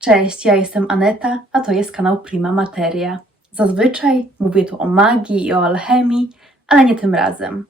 Cześć, ja jestem Aneta, a to jest kanał Prima Materia. Zazwyczaj mówię tu o magii i o alchemii, ale nie tym razem.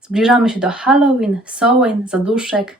Zbliżamy się do Halloween, Samhain, zaduszek,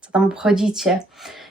co tam obchodzicie.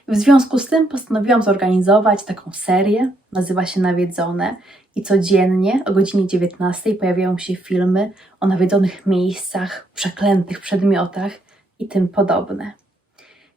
W związku z tym postanowiłam zorganizować taką serię, nazywa się Nawiedzone i codziennie o godzinie 19 pojawiają się filmy o nawiedzonych miejscach, przeklętych przedmiotach i tym podobne.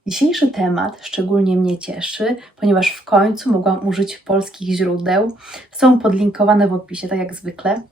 Dzisiejszy temat szczególnie mnie cieszy, ponieważ w końcu mogłam użyć polskich źródeł. Są podlinkowane w opisie, tak jak zwykle,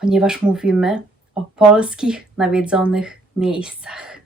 ponieważ mówimy o polskich nawiedzonych miejscach.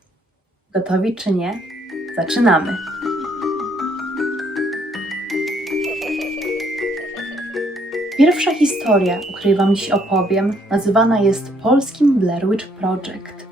Gotowi czy nie? Zaczynamy! Pierwsza historia, o której Wam dziś opowiem, nazywana jest Polskim Blair Witch Project.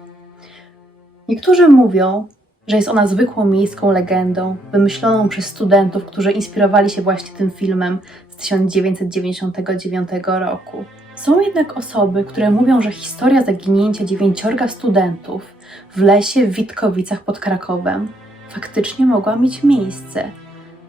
Niektórzy mówią, że jest ona zwykłą miejską legendą, wymyśloną przez studentów, którzy inspirowali się właśnie tym filmem z 1999 roku. Są jednak osoby, które mówią, że historia zaginięcia dziewięciorga studentów w lesie w Witkowicach pod Krakowem faktycznie mogła mieć miejsce.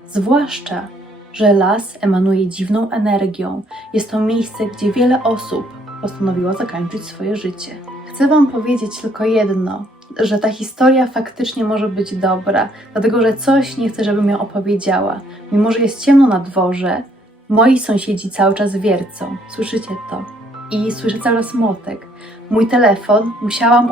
Zwłaszcza, że las emanuje dziwną energią. Jest to miejsce, gdzie wiele osób postanowiło zakończyć swoje życie. Chcę Wam powiedzieć tylko jedno, że ta historia faktycznie może być dobra, dlatego że coś nie chcę, żebym ją opowiedziała. Mimo, że jest ciemno na dworze, moi sąsiedzi cały czas wiercą. Słyszycie to? I słyszę cały czas motek. Mój telefon musiałam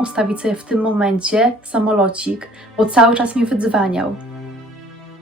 ustawić sobie w tym momencie samolocik, bo cały czas mi wydzwaniał.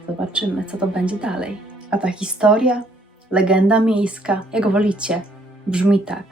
Zobaczymy, co to będzie dalej. A ta historia, legenda miejska, jak wolicie, brzmi tak.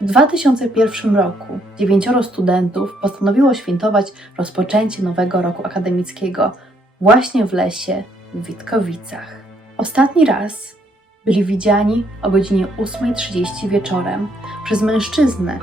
W 2001 roku dziewięcioro studentów postanowiło świętować rozpoczęcie nowego roku akademickiego właśnie w lesie w Witkowicach. Ostatni raz byli widziani o godzinie 8.30 wieczorem przez mężczyznę,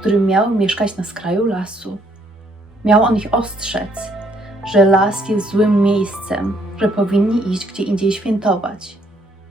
który miał mieszkać na skraju lasu. Miał on ich ostrzec, że las jest złym miejscem, że powinni iść gdzie indziej świętować.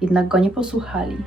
Jednak go nie posłuchali.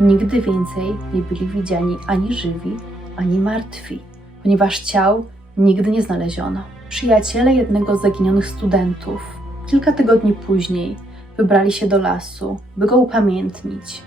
Nigdy więcej nie byli widziani ani żywi, ani martwi, ponieważ ciał nigdy nie znaleziono. Przyjaciele jednego z zaginionych studentów kilka tygodni później wybrali się do lasu, by go upamiętnić.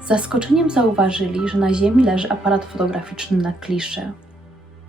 Z zaskoczeniem zauważyli, że na ziemi leży aparat fotograficzny na kliszę.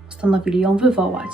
Postanowili ją wywołać.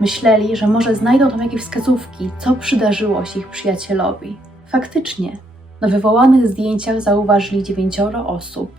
Myśleli, że może znajdą tam jakieś wskazówki, co przydarzyło się ich przyjacielowi. Faktycznie, na wywołanych zdjęciach zauważyli dziewięcioro osób.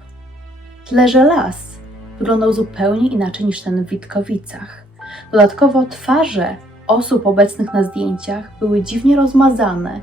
Tyle, że las wyglądał zupełnie inaczej niż ten w Witkowicach. Dodatkowo twarze osób obecnych na zdjęciach były dziwnie rozmazane.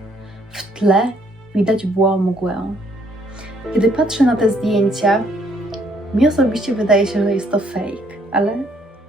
W tle widać było mgłę. Kiedy patrzę na te zdjęcia, mi osobiście wydaje się, że jest to fake, ale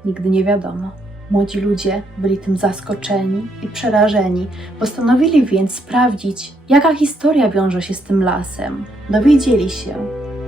nigdy nie wiadomo. Młodzi ludzie byli tym zaskoczeni i przerażeni. Postanowili więc sprawdzić, jaka historia wiąże się z tym lasem. Dowiedzieli się,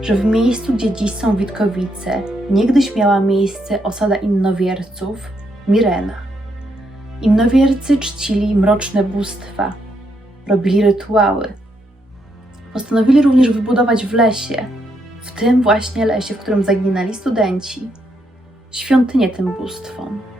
że w miejscu, gdzie dziś są Witkowice, niegdyś miała miejsce osada innowierców Mirena. Innowiercy czcili mroczne bóstwa, robili rytuały. Postanowili również wybudować w lesie, w tym właśnie lesie, w którym zaginęli studenci, świątynię tym bóstwom.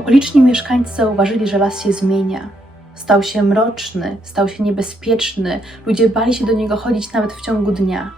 Okoliczni mieszkańcy zauważyli, że las się zmienia. Stał się mroczny, stał się niebezpieczny, ludzie bali się do niego chodzić nawet w ciągu dnia.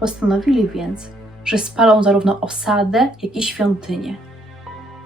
Postanowili więc, że spalą zarówno osadę, jak i świątynię.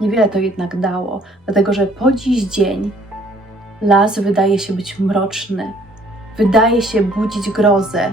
Niewiele to jednak dało, dlatego że po dziś dzień las wydaje się być mroczny, wydaje się budzić grozę,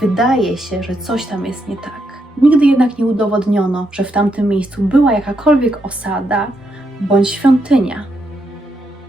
wydaje się, że coś tam jest nie tak. Nigdy jednak nie udowodniono, że w tamtym miejscu była jakakolwiek osada, bądź świątynia.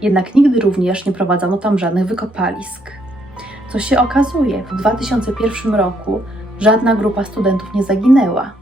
Jednak nigdy również nie prowadzono tam żadnych wykopalisk. Co się okazuje, w 2001 roku żadna grupa studentów nie zaginęła.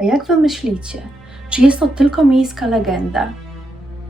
A jak wy myślicie, czy jest to tylko miejska legenda?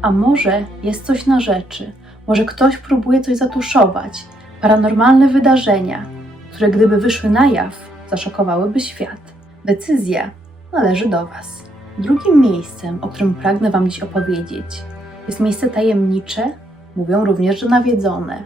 A może jest coś na rzeczy? Może ktoś próbuje coś zatuszować? Paranormalne wydarzenia, które gdyby wyszły na jaw, zaszokowałyby świat. Decyzja należy do Was. Drugim miejscem, o którym pragnę Wam dziś opowiedzieć, jest miejsce tajemnicze, mówią również, że nawiedzone.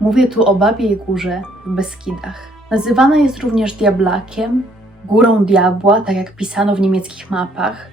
Mówię tu o Babiej Górze w Beskidach. Nazywana jest również Diablakiem, Górą Diabła, tak jak pisano w niemieckich mapach,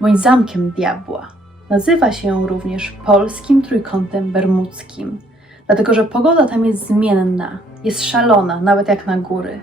bądź Zamkiem Diabła. Nazywa się ją również polskim trójkątem bermudzkim, dlatego że pogoda tam jest zmienna, jest szalona, nawet jak na góry.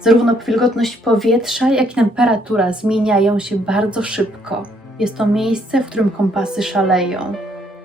Zarówno wilgotność powietrza, jak i temperatura zmieniają się bardzo szybko. Jest to miejsce, w którym kompasy szaleją.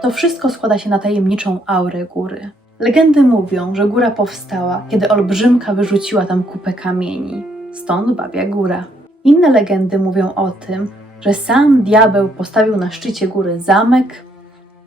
To wszystko składa się na tajemniczą aurę góry. Legendy mówią, że góra powstała, kiedy olbrzymka wyrzuciła tam kupę kamieni. Stąd Babia Góra. Inne legendy mówią o tym, że sam diabeł postawił na szczycie góry zamek,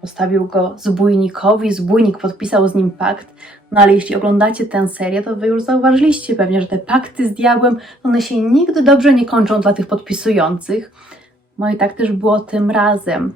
postawił go zbójnikowi, zbójnik podpisał z nim pakt. No ale jeśli oglądacie tę serię, to wy już zauważyliście pewnie, że te pakty z diabłem, one się nigdy dobrze nie kończą dla tych podpisujących. No i tak też było tym razem.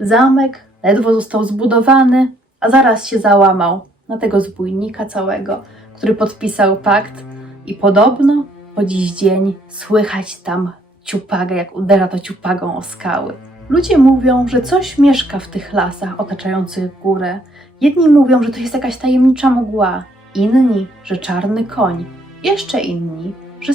Zamek ledwo został zbudowany, a zaraz się załamał na tego zbójnika całego, który podpisał pakt i podobno po dziś dzień słychać tam ciupagę, jak uderza to ciupagą o skały. Ludzie mówią, że coś mieszka w tych lasach otaczających górę. Jedni mówią, że to jest jakaś tajemnicza mgła, inni, że czarny koń, jeszcze inni, że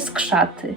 skrzaty,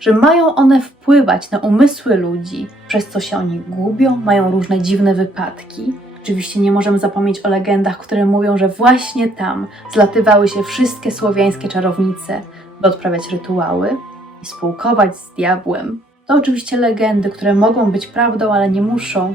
że mają one wpływać na umysły ludzi, przez co się oni gubią, mają różne dziwne wypadki. Oczywiście nie możemy zapomnieć o legendach, które mówią, że właśnie tam zlatywały się wszystkie słowiańskie czarownice, by odprawiać rytuały i spółkować z diabłem. To oczywiście legendy, które mogą być prawdą, ale nie muszą.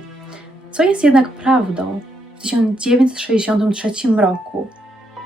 Co jest jednak prawdą? W 1963 roku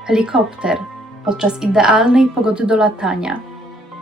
helikopter podczas idealnej pogody do latania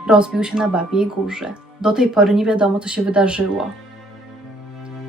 rozbił się na Babiej Górze. Do tej pory nie wiadomo, co się wydarzyło.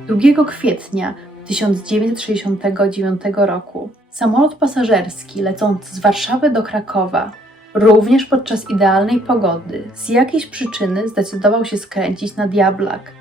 2 kwietnia 1969 roku samolot pasażerski lecący z Warszawy do Krakowa Również podczas idealnej pogody z jakiejś przyczyny zdecydował się skręcić na diablak.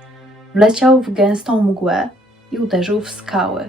Wleciał w gęstą mgłę i uderzył w skały.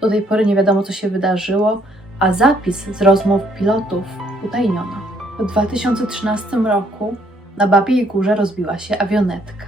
Do tej pory nie wiadomo, co się wydarzyło, a zapis z rozmów pilotów utajniono. W 2013 roku na Babiej Górze rozbiła się awionetka.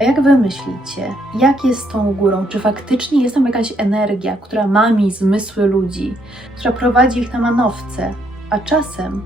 A jak wy myślicie, jak jest z tą górą? Czy faktycznie jest tam jakaś energia, która mami zmysły ludzi, która prowadzi ich na manowce, a czasem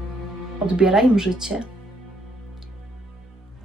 odbiera im życie.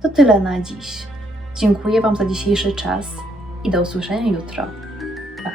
To tyle na dziś. Dziękuję Wam za dzisiejszy czas i do usłyszenia jutro. Pa.